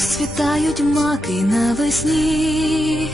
Розцвітають маки навесні,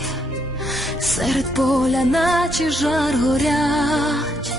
серед поля, наче жар горять,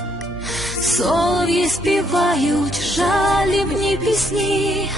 солов'ї співають жалібні пісні,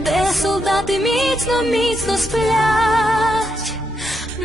де солдати міцно, міцно сплять,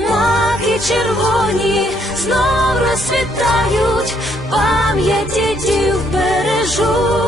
маки червоні знов розцвітають, пам'ять дідів бережуть.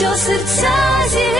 Що серця їхні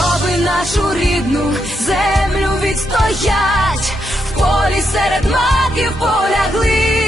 щоби нашу рідну землю відстоять, в полі серед маків полягли,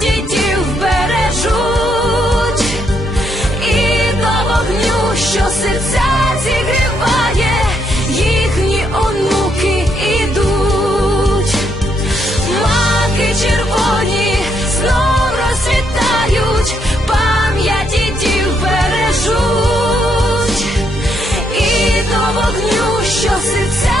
що серця зігріває,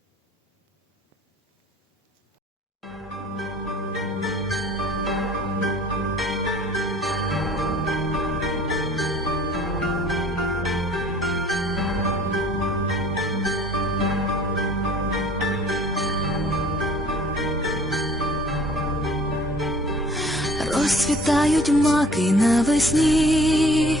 Розцвітають маки навесні,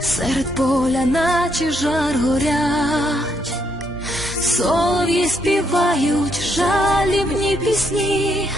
серед поля, наче жар горять, солов'ї співають жалібні пісні,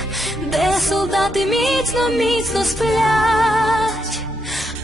де солдати міцно, міцно сплять,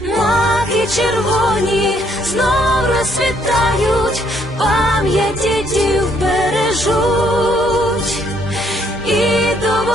маки червоні знов розцвітають, пам'ять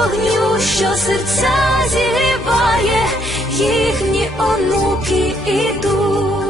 вогню, що серця зігріває, їхні онуки ідуть.